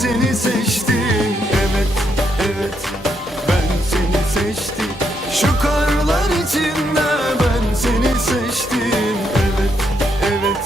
seni seçtim. Evet, evet ben seni seçtim. Şu karlar içinde ben seni seçtim. Evet, evet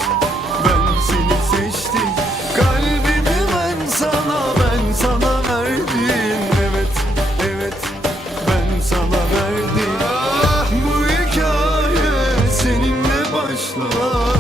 ben seni seçtim. Kalbimi ben sana, ben sana verdim. Evet, evet ben sana verdim. Ah, Bu hikaye seninle başlar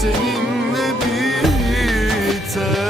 seninle biter.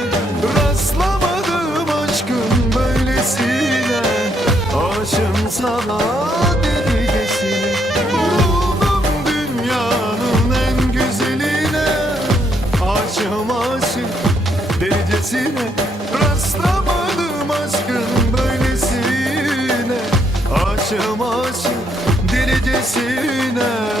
Delicesine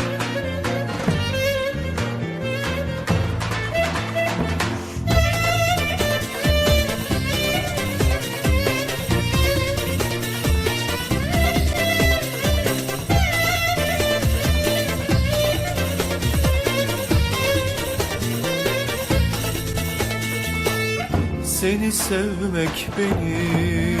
sevmek benim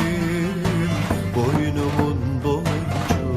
boynumun borcu.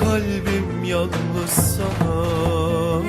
Kalbim yalnız sana,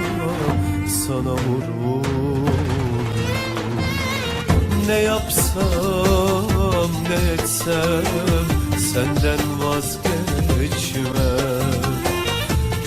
sana vurur. Ne yapsam ne etsem senden vazgeçmem.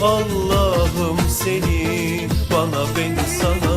Allah'ım seni bana beni sana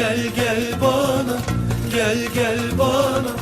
Gel gel bana gel gel bana.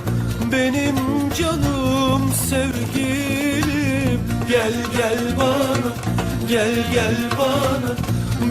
Benim canım sevgilim. Gel gel bana gel gel bana.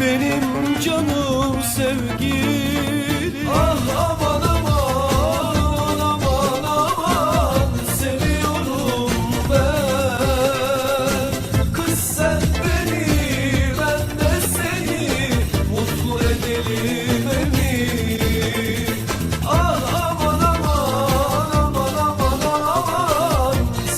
Benim canım sevgilim. Ah aman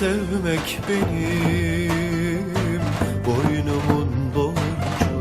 sevmek benim boynumun borcu.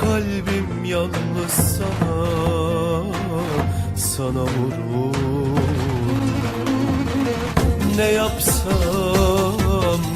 Kalbim yalnız sana, sana vurur. Ne yapsam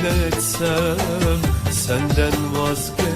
ne etsem senden vazgeçmem.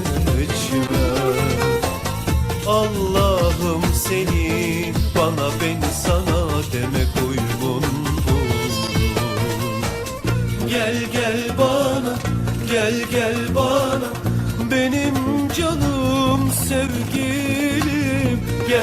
Sevgilim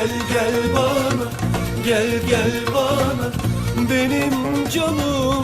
Gel gel bana Gel gel bana. Benim canım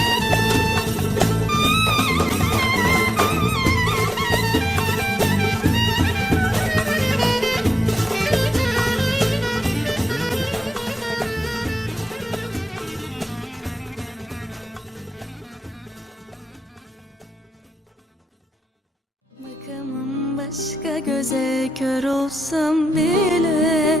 Başka göze kör olsam bile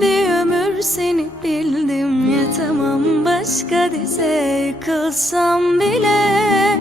Bir ömür seni bildim. Yatamam başka dize Yıkılsam bile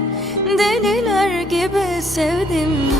deliler gibi sevdim.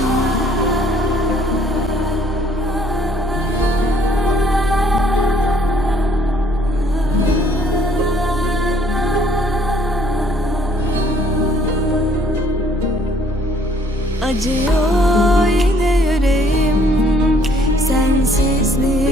Acıyor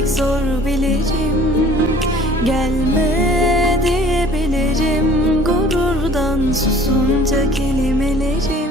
Sensizlik zor bilirim. Gelme diyebilirim Gururdan susunca kelimelerim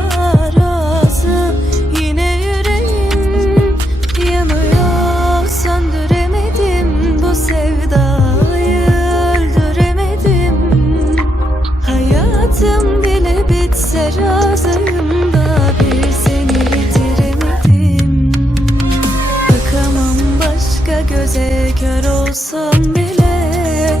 kör olsam bile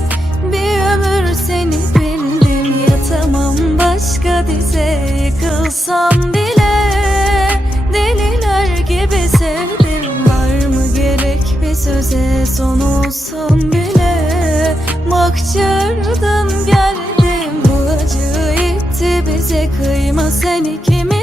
Bir ömür seni bildim. Yatamam başka dize Yıkılsam bile deliler gibi sevdim. Var mı gerek bir söze? Son olsam bile Mahçerden geldim. Bu acı itti bize Kıyma sen ikimize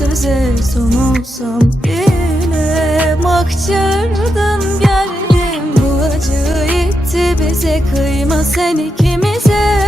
sizin son olsam yine Mahşerden geldim. Bu acı itti bize Kıyma sen ikimize.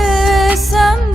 Sen